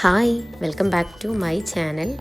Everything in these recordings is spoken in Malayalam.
Hi welcome back to my channel.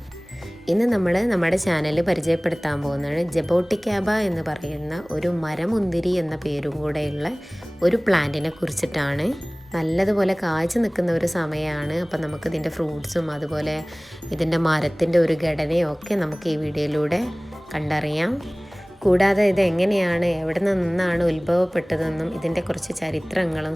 ഇന്ന് നമ്മൾ നമ്മുടെ ചാനലിൽ പരിചയപ്പെടുത്താൻ പോകുന്നത് ജബോട്ടിക്കാബ എന്ന് പറയുന്ന ഒരു മരമുന്തിരി എന്ന പേരും കൂടെയുള്ള ഒരു പ്ലാന്റിനെ കുറിച്ചിട്ടാണ്. നല്ലതുപോലെ കാഴ്ച നിൽക്കുന്ന ഒരു സമയമാണ്. അപ്പം നമുക്കിതിന്റെ ഫ്രൂട്ട്സും അതുപോലെ ഇതിന്റെ മരത്തിന്റെ ഒരു ഘടനയും ഒക്കെ നമുക്ക് ഈ വീഡിയോയിലൂടെ കണ്ടറിയാം. കൂടാതെ ഇത് എങ്ങനെയാണ് എവിടെ നിന്നാണ് ഉത്ഭവപ്പെട്ടതെന്നും ഇതിന്റെ കുറച്ച് ചരിത്രങ്ങളും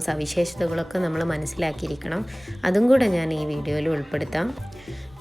സവിശേഷതകളൊക്കെ നമ്മൾ മനസ്സിലാക്കിയിരിക്കണം. അതും കൂടെ ഞാൻ ഈ വീഡിയോയിൽ ഉൾപ്പെടുത്താം.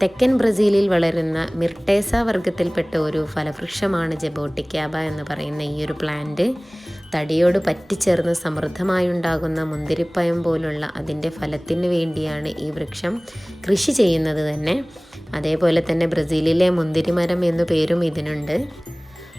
തെക്കൻ ബ്രസീലിൽ വളരുന്ന മിർട്ടേസ വർഗത്തിൽപ്പെട്ട ഒരു ഫലവൃക്ഷമാണ് ജബോട്ടിക്കാബ എന്ന് പറയുന്ന ഈ ഒരു പ്ലാന്റ്. തടിയോട് പറ്റിച്ചേർന്ന് സമൃദ്ധമായി ഉണ്ടാകുന്ന മുന്തിരിപ്പയം പോലുള്ള അതിന്റെ ഫലത്തിന് വേണ്ടിയാണ് ഈ വൃക്ഷം കൃഷി ചെയ്യുന്നത് തന്നെ. അതേപോലെ തന്നെ ബ്രസീലിലെ മുന്തിരിമരം എന്നു പേരും ഇതിനുണ്ട്.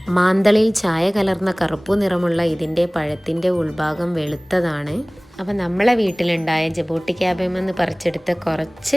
മാന്തളിൽ ചായ കലർന്ന കറുപ്പു നിറമുള്ള ഇതിന്റെ പഴത്തിന്റെ ഉൾഭാഗം വെളുത്തതാണ്. അപ്പം നമ്മളെ വീട്ടിലുണ്ടായ ജബൂട്ടി എന്ന് പറിച്ചെടുത്ത കുറച്ച്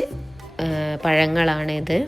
പഴങ്ങളാണിത്.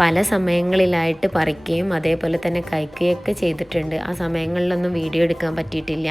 പല സമയങ്ങളിലായിട്ട് പറിക്കുകയും അതേപോലെ തന്നെ കഴിക്കുകയൊക്കെ ചെയ്തിട്ടുണ്ട്. ആ സമയങ്ങളിലൊന്നും വീഡിയോ എടുക്കാൻ പറ്റിയിട്ടില്ല.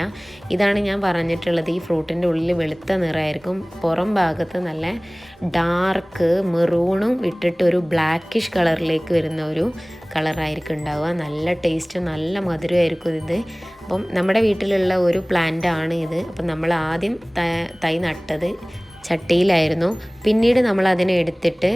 ഇതാണ് ഞാൻ പറഞ്ഞിട്ടുള്ളത്. ഈ ഫ്രൂട്ടിന്റെ ഉള്ളിൽ വെളുത്ത നിറമായിരിക്കും. പുറം ഭാഗത്ത് നല്ല ഡാർക്ക് മെറൂണും വിട്ടിട്ട് ഒരു ബ്ലാക്കിഷ് കളറിലേക്ക് വരുന്ന ഒരു കളറായിരിക്കും ഉണ്ടാവുക. നല്ല ടേസ്റ്റ് നല്ല മധുരമായിരിക്കും ഇത്. അപ്പം നമ്മുടെ വീട്ടിലുള്ള ഒരു പ്ലാന്റ് ആണ് ഇത്. അപ്പം നമ്മൾ ആദ്യം തൈ നട്ടത് ചട്ടിയിലായിരുന്നു. പിന്നീട് നമ്മൾ അതിനെ എടുത്തിട്ട്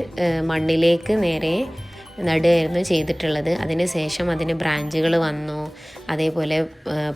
മണ്ണിലേക്ക് നേരെ നടുകയായിരുന്നു ചെയ്തിട്ടുള്ളത്. അതിന് ശേഷം അതിന് ബ്രാഞ്ചുകൾ വന്നു. അതേപോലെ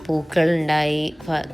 പൂക്കളുണ്ടായി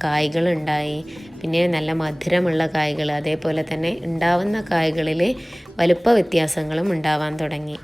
കായ്കളുണ്ടായി. പിന്നെ നല്ല മധുരമുള്ള കായ്കൾ അതേപോലെ തന്നെ ഉണ്ടാവുന്ന കായ്കളിൽ വലുപ്പ വ്യത്യാസങ്ങളും ഉണ്ടാവാൻ തുടങ്ങി.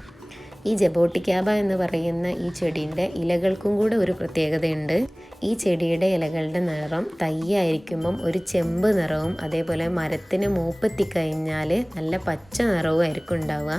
ഈ ജബോട്ടിക്കാബ എന്ന് പറയുന്ന ഈ ചെടീന്റെ ഇലകൾക്കും കൂടെ ഒരു പ്രത്യേകതയുണ്ട്. ഈ ചെടിയുടെ ഇലകളുടെ നിറം തയ്യായിരിക്കുമ്പം ഒരു ചെമ്പ് നിറവും അതേപോലെ മരത്തിന് മൂപ്പെത്തിക്കഴിഞ്ഞാൽ നല്ല പച്ച നിറവും ആയിരിക്കും ഉണ്ടാവുക.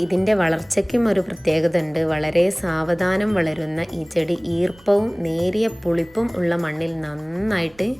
ഇതിന്റെ വളർച്ചയ്ക്കും ഒരു പ്രത്യേകത ഉണ്ട് വളരെ സാവധാനം വളരുന്ന ഈ ചെടി ഈർപ്പവും നേരിയ പുളിപ്പും ഉള്ള മണ്ണിൽ നന്നായിട്ട്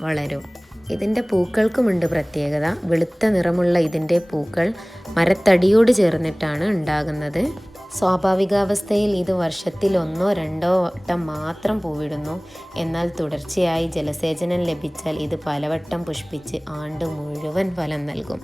വളരും. ഇതിന്റെ പൂക്കൾക്കുമുണ്ട് പ്രത്യേകത. വെളുത്ത നിറമുള്ള ഇതിന്റെ പൂക്കൾ മരത്തടിയോട് ചേർന്നിട്ടാണ് ഉണ്ടാകുന്നത്. സ്വാഭാവികാവസ്ഥയിൽ ഇത് വർഷത്തിൽ ഒന്നോ രണ്ടോ വട്ടം മാത്രം പൂവിടുന്നു. എന്നാൽ തുടർച്ചയായി ജലസേചനം ലഭിച്ചാൽ ഇത് പലവട്ടം പുഷ്പിച്ച് ആണ്ട് മുഴുവൻ ഫലം നൽകും.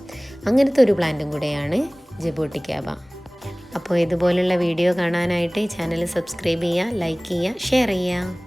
അങ്ങനത്തെ ഒരു പ്ലാന്റും കൂടെയാണ് ജബൂട്ടിക്കാബ അപ്പോൾ ഇതുപോലുള്ള വീഡിയോ കാണാനായിട്ട് ചാനൽ സബ്സ്ക്രൈബ് ചെയ്യുക ലൈക്ക് ചെയ്യുക ഷെയർ ചെയ്യുക.